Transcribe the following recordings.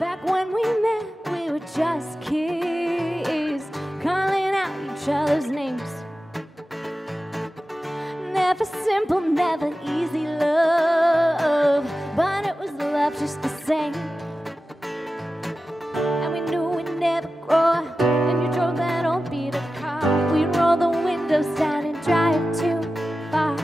Back when we met, we were just kids, calling out each other's names. Never simple, never easy love, but it was love just the same. And we knew we'd never grow and you drove that old beat up car. We'd roll the windows down and drive too far.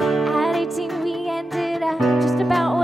At 18, we ended up just about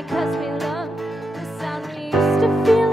We love the sun rays to feel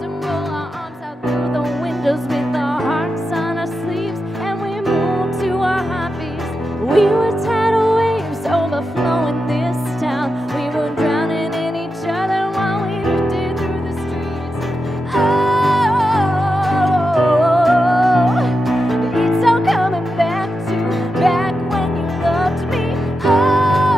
and roll our arms out through the windows with our hearts on our sleeves. And we move to our happy We were tired.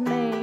me.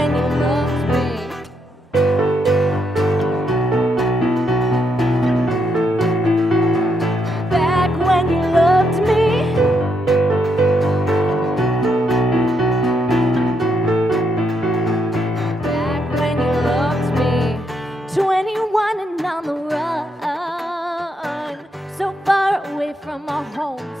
from our homes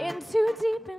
into deep